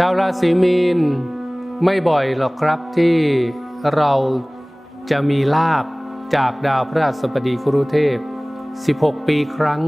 ชาวราศีมีนไม่บ่อยหรอกครับที่เราจะมีลาบจากดาวพระราชบดีครุเทพ 16 ปีครั้ง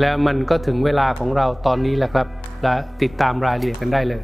และมันก็ถึงเวลาของเราตอนนี้แหละครับ และติดตามรายละเอียดกันได้เลย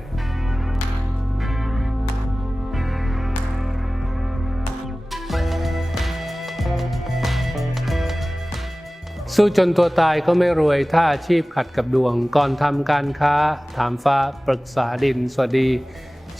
สู้จนตัวตายก็ไม่รวยถ้าอาชีพขัดกับดวง ก่อนทำการค้า ถามฟ้าปรึกษาดิน สวัสดี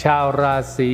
ชาวราศี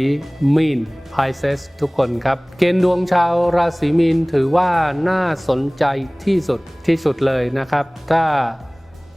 มีนไพเซสทุกคนครับ เกณฑ์ดวงชาวราศีมีนถือว่าน่าสนใจที่สุดที่สุดเลยนะครับ ถ้า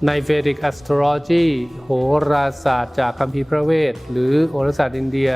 ในเวดิกอัสโทรโลจีโหราศาสตร์จากคัมภีร์พระเวท หรือโหราศาสตร์อินเดีย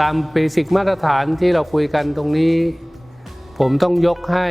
ตามเบสิกมาตรฐานที่เราคุยกันตรงนี้ ผมต้องยกให้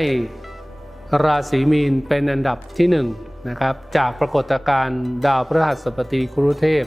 ราศีมีนเป็นอันดับที่หนึ่งนะครับจากปรากฏการณ์ดาวพฤหัสบดีครุเทพ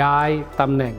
ย้ายตำแหน่ง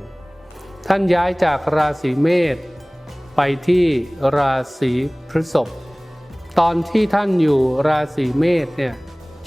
ท่านย้ายจากราศีเมษไปที่ราศีพฤษภตอนที่ท่านอยู่ราศีเมษเนี่ย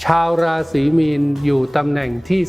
ชาวราศีมีนอยู่ตำแหน่งที่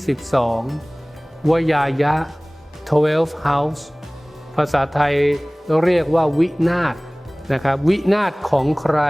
12 วยายะ 12 house ภาษาไทยเรียกว่าวินาศนะครับวินาศของใคร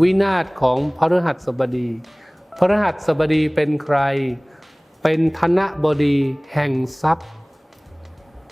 วินาศของพฤหัสบดีพฤหัสบดีเป็นใคร เป็นธนบดีแห่งทรัพย์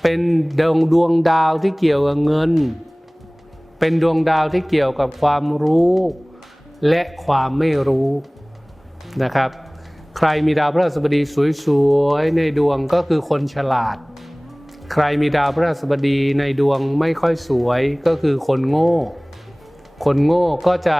เป็นดวงดวงดาวที่เกี่ยวกับเงิน เป็นดวงดาวที่เกี่ยวกับความรู้และความไม่รู้นะครับ ใครมีดาวพฤหัสบดีสวยๆในดวงก็คือคนฉลาด ใครมีดาวพฤหัสบดีในดวงไม่ค่อยสวยก็คือคนโง่ คนโง่ก็จะ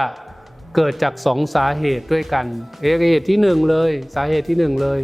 เกิดจากสองสาเหตุด้วยกันเอกเหตุที่หนึ่งเลยสาเหตุที่หนึ่งเลย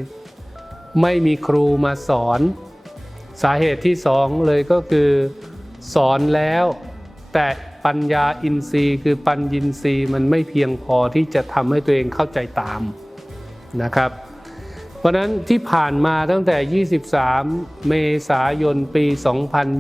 ไม่มีครูมาสอน สาเหตุที่สองเลยก็คือสอนแล้ว แต่ปัญญาอินทรีย์คือปัญญินทรีย์มันไม่เพียงพอที่จะทำให้ตัวเองเข้าใจตามนะครับ เพราะฉะนั้นที่ผ่านมาตั้งแต่ 23 เมษายนปี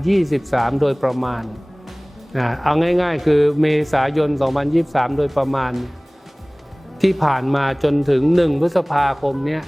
2023 โดยประมาณ นะเอาง่ายๆ คือเมษายน 2023 โดยประมาณ ที่ผ่านมาจนถึง 1 พฤษภาคมเนี้ย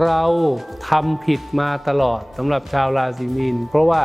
เราทำผิดมาตลอดสำหรับชาวราศีมีน เพราะว่า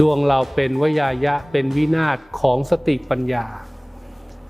ดวงเราเป็นวยายะเป็นวินาศของสติปัญญา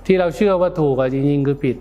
ที่เราเชื่อว่าถูกอะจริงๆ คือผิด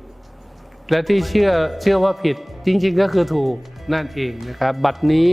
และที่เชื่อเชื่อว่าผิดจริง ๆ ก็คือถูกนั่นเองนะครับ บัดนี้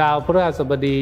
ดาวพฤหัสบดี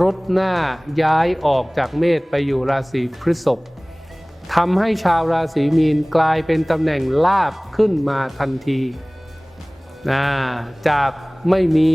รุดหน้าย้ายออกจากเมษไปอยู่ราศีพฤษภทำให้ชาวราศีมีนกลายเป็นตำแหน่งลาบขึ้นมาทันทีนะจากไม่มี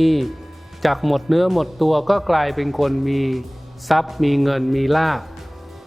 จากหมดเนื้อหมดตัวก็กลายเป็นคนมีทรัพย์มีเงินมีลาบ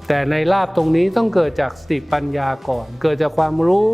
แต่ในลาบตรงนี้ต้องเกิดจากสติปัญญาก่อน เกิดจากความรู้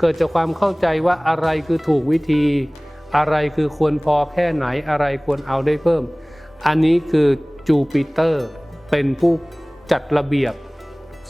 เกิดจากความเข้าใจว่าอะไรคือถูกวิธี อะไรคือควรพอแค่ไหนอะไรควรเอาได้เพิ่ม อันนี้คือจูปิเตอร์เป็นผู้จัดระเบียบ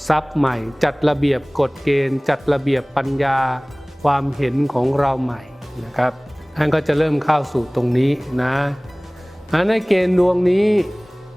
ทรัพย์ใหม่ จัดระเบียบกฎเกณฑ์ จัดระเบียบปัญญาความเห็นของเราใหม่นะครับท่านก็จะเริ่มเข้าสู่ตรงนี้นะอะในเกณฑ์ดวงนี้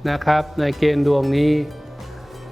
นะครับ ในเกณฑ์ดวงนี้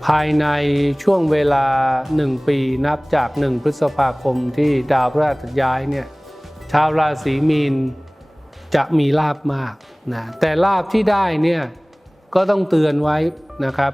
ภายในช่วงเวลา 1 ปีนับจาก 1 พฤษภาคมที่ดาวพระราชย้ายเนี่ยชาวราศีมีน จะมีลาบมากนะแต่ลาบที่ได้เนี่ยก็ต้องเตือนไว้นะครับ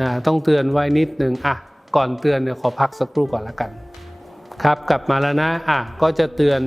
นะต้องเตือนไว้นิดหนึ่งอะก่อนเตือนเนี่ยขอพักสักครู่ก่อนละกัน ครับกลับมาแล้วนะอะก็จะเตือน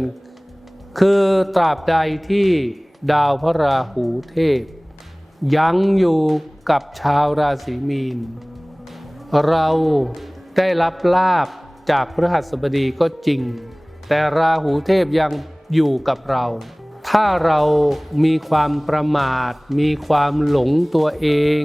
คือตราบใดที่ดาวพระราหูเทพ ยังอยู่กับชาวราศีมีน เราได้รับลาบจากพฤหัสบดีก็จริง แต่ราหูเทพยังอยู่กับเรา ถ้าเรามีความประมาท มีความหลงตัวเอง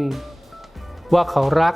ว่าเขารัก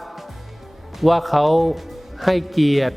ว่าเขาให้เกียรติ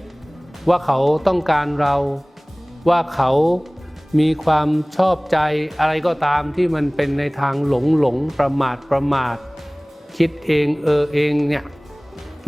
ว่าเขาต้องการเรา ว่าเขามีความชอบใจอะไรก็ตามที่มันเป็นในทางหลงหลงประมาทประมาท คิดเองเออเองเนี่ย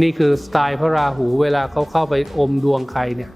นี่คือสไตล์พระราหูเวลาเขาเข้าไปอมดวงใครเนี่ย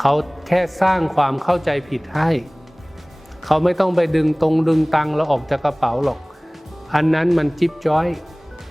เขาแค่สร้างความเข้าใจผิดให้ เขาไม่ต้องไปดึงตรงดึงตังแล้วออกจากกระเป๋าหรอก อันนั้นมันจิ๊บจ้อย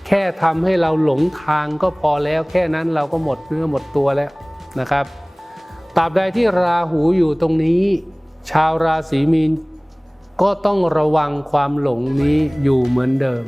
แค่ทำให้เราหลงทางก็พอแล้ว แค่นั้นเราก็หมดเนื้อหมดตัวแล้วนะครับตราบใดที่ราหูอยู่ตรงนี้ ชาวราศีมีนก็ต้องระวังความหลงนี้อยู่เหมือนเดิม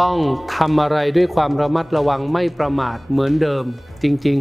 ต้องทำอะไรด้วยความระมัดระวังไม่ประมาทเหมือนเดิมจริง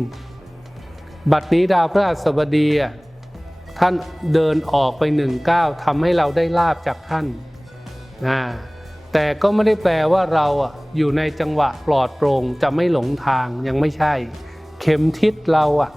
ๆ บัดนี้ดาวพฤหัสบดี ท่านเดินออกไปหนึ่งก้าวทำให้เราได้ลาบจากท่านนะแต่ก็ไม่ได้แปลว่าเราอยู่ในจังหวะปลอดโปร่งจะไม่หลงทางยังไม่ใช่ เข็มทิศเราอะ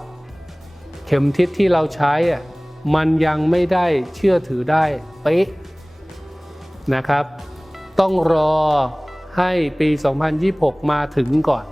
เข็มทิศที่เราใช้อะมันยังไม่ได้เชื่อถือได้เป๊ะนะครับ ต้องรอให้ปี 2026 มาถึงก่อน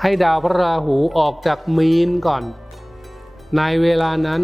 ให้ดาวพระราหูออกจากมีนก่อน ในเวลานั้น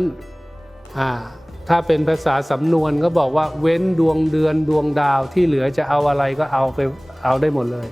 ถ้าเป็นภาษาสำนวนก็บอกว่าเว้นดวงเดือนดวงดาวที่เหลือจะเอาอะไรก็เอาไปเอาได้หมดเลย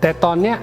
แต่ตอนเนี้ย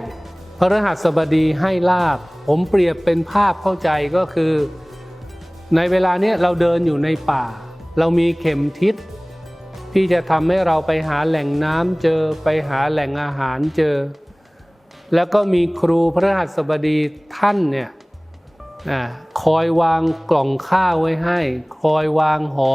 พระรหัสบดีให้ลาบ ผมเปรียบเป็นภาพเข้าใจก็คือ ในเวลาเนี้ยเราเดินอยู่ในป่า เรามีเข็มทิศที่จะทำให้เราไปหาแหล่งน้ำเจอไปหาแหล่งอาหารเจอ แล้วก็มีครูพระหัสบดีท่านเนี่ย คอยวางกล่องข้าวไว้ให้ คอยวางห่อ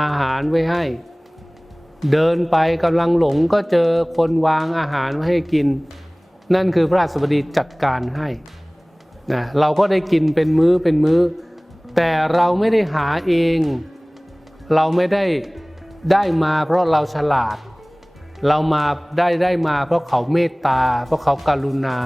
อาหารไว้ให้ เดินไปกำลังหลงก็เจอคนวางอาหารไว้ให้กิน นั่นคือพระหัสบดีจัดการให้นะเราก็ได้กินเป็นมื้อเป็นมื้อ แต่เราไม่ได้หาเอง เราไม่ได้ได้มาเพราะเราฉลาด เรามาได้ได้มาเพราะเขาเมตตา เพราะเขาการุณา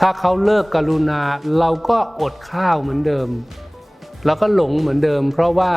ถ้าเขาเลิกกรุณาเราก็อดข้าวเหมือนเดิมเราก็หลงเหมือนเดิม เพราะว่า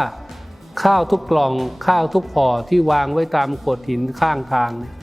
ข้าวทุกกล่องข้าวทุกห่อที่วางไว้ตามโขดหินข้างทางเนี่ย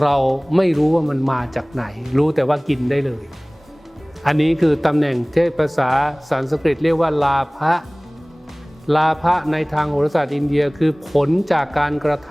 เราไม่รู้ว่ามันมาจากไหน รู้แต่ว่ากินได้เลย อันนี้คือตำแหน่งที่ภาษาสันสกฤตเรียกว่าลาภะลาภะในทางโหราศาสตร์อินเดียคือผลจากการกระท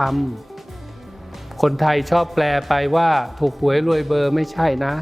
ำคนไทยชอบแปลไปว่าถูกหวยรวยเบอร์ไม่ใช่นะ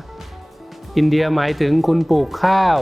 อินเดียหมายถึงคุณปลูกข้าว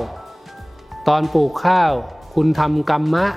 ตอนปลูกข้าว คุณทำกรรมะ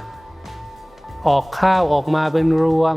ออกข้าวออกมาเป็นรวง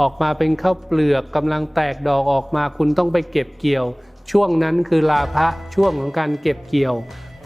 ออกมาเป็นข้าวเปลือกกำลังแตกดอกออกมาคุณต้องไปเก็บเกี่ยว ช่วงนั้นคือลาภะช่วงของการเก็บเกี่ยว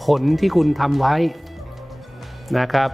ผลที่คุณทำไว้นะครับ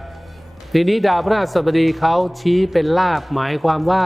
ทีนี้ดาวพฤหัสบดีเขาชี้เป็นลาบหมายความว่า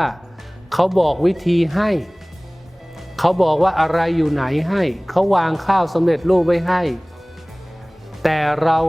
เขาบอกวิธีให้ เขาบอกว่าอะไรอยู่ไหนให้ เขาวางข้าวสำเร็จรูปไว้ให้ แต่เรา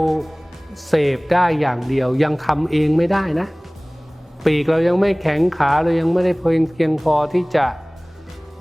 เสพได้อย่างเดียวยังทำเองไม่ได้นะ ปีกเรายังไม่แข็งขาเรายังไม่ได้เพียงเพียงพอที่จะ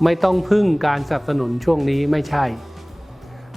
ไม่ต้องพึ่งการสนับสนุนช่วงนี้ไม่ใช่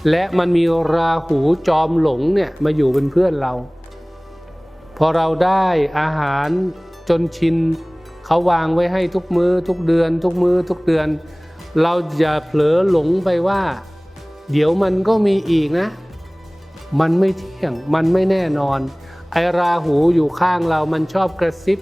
และมันมีราหูจอมหลงเนี่ยมาอยู่เป็นเพื่อนเรา พอเราได้อาหารจนชินเขาวางไว้ให้ทุกมือ้อทุกเดือน ทุกมือ้อทุกเดือน เราอย่าเผลอหลงไปว่า เดี๋ยวมันก็มีอีกนะ มันไม่เที่ยง มันไม่แน่นอน ไอราหูอยู่ข้างเรามันชอบกระซิบ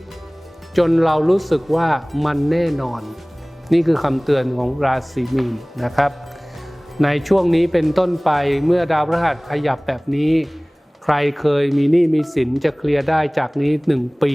จนเรารู้สึกว่ามันแน่นอน นี่คือคำเตือนของราศีมีนนะครับ ในช่วงนี้เป็นต้นไปเมื่อดาวพฤหัสขยับแบบนี้ ใครเคยมีหนี้มีสินจะเคลียร์ได้จากนี้หนึ่งปี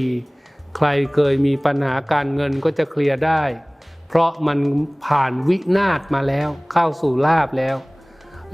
ใครเคยมีปัญหาการเงินก็จะเคลียร์ได้ เพราะมันผ่านวินาศมาแล้ว เข้าสู่ลาบแล้ว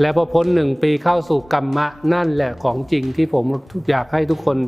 และพอพ้นหนึ่งปีเข้าสู่กรรมะนั่นแหละของจริงที่ผมอยากให้ทุกคน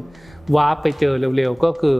ว้าร์ปไปเจอเร็วๆ ก็คือ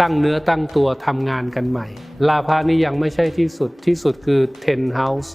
ตั้งเนื้อตั้งตัวทำงานกันใหม่ ลาภานี้ยังไม่ใช่ที่สุดที่สุดคือ10 house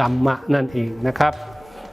กรรมะนั่นเองนะครับ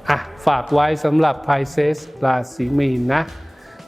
อะฝากไว้สำหรับ Pisces ราศีมีนนะ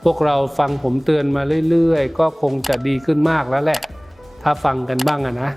พวกเราฟังผมเตือนมาเรื่อยๆ ก็คงจะดีขึ้นมากแล้วแหละ ถ้าฟังกันบ้างอะนะ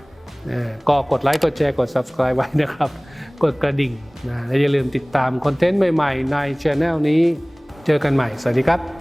ก็กดไลค์กดแชร์กด Subscribe ไว้นะครับ กดกระดิ่งนะและอย่าลืมติดตามคอนเทนต์ใหม่ ๆ ในช anel นี้ เจอกันใหม่ สวัสดีครับ